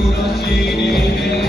私に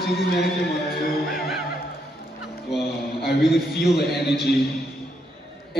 လုံးကျေးဇူးများတင်ပါတယ် Wow I really feel the energy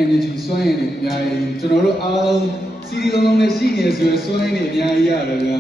energy စွမ်းရည်တွေအများကြီးကျွန်တော်တို့အားလုံးစီဒီလုံးလုံးနဲ့ရှိနေဆိုရင်စွမ်းရည်တွေအများကြီးရတယ်ဗျာ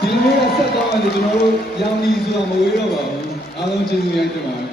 ဒီလိုမျိုးဆက်တော့မှကျွန်တော်တို့ရောင်နေဆိုတာမဝေးတော့ပါဘူးအားလုံးကျေးဇူးများတင်ပါတယ်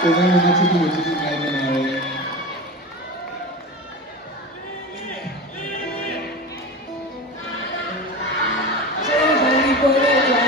ကိုယ်ကလည်းကျေးဇူးကိုကျေးဇူးများ ပေါ်တဲ့အတွက်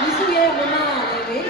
မိစုရဲ့မမလည်းလေ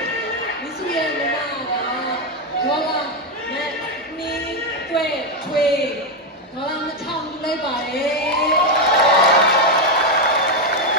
မိစုရဲ့မမကဒေါ်လာနဲ့နီးတွေ့ထွေးဒေါ်လာ2000ယူလိုက်ပါတယ်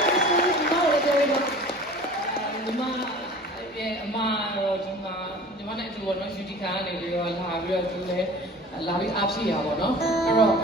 မိစုမမလည်းပြောရတော့ညီမရဲ့အမတော့ဒီမှာညီမနဲ့အတူပေါ့နော်ယူတီကာကနေပြီးတော့လာပြီးတော့သူလည်းလာပြီးအားဖြည့်ရပါတော့အဲ့တော့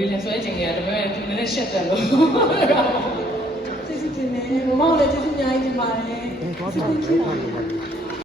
လီလန်ဆွဲခြင်းကတကယ်သူနည်းနည်းရှက်တယ်လို့ကျေးဇူးတင်တယ်မမလည်းကျေးဇူးအများကြီးတင်ပါတယ်ကျေးဇူးတင်ပါ